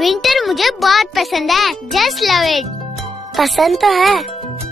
मुझे बहुत पसंद है। जस्ट लव इट पसंद तो है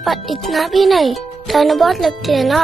पर इतना भी नहीं। ठंड बहुत लगती है ना।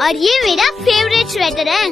और ये मेरा फेवरेट स्वेटर है।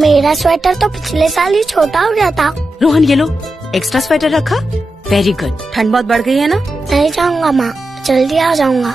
मेरा स्वेटर तो पिछले साल ही छोटा हो गया था। रोहन ये लो। एक्स्ट्रा स्वेटर रखा? वेरी गुड ठंड बहुत बढ़ गई है ना? नहीं जाऊँगा माँ। जल्दी आ जाऊँगा।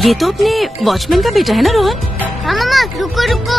ये तो अपने वॉचमैन का बेटा है ना रोहन? हाँ मामा रुको रुको।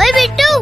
ओए बिट्टू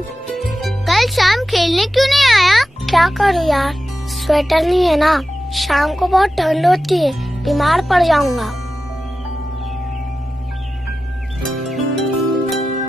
कल शाम खेलने क्यों नहीं आया? क्या करूँ यार? स्वेटर नहीं है ना। शाम को बहुत ठंड होती है। बीमार पड़ जाऊँगा।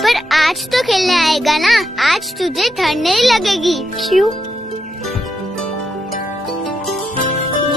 पर आज तो खेलने आएगा ना। आज तुझे ठंड नहीं लगेगी। क्यों?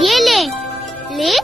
ये ले। ले।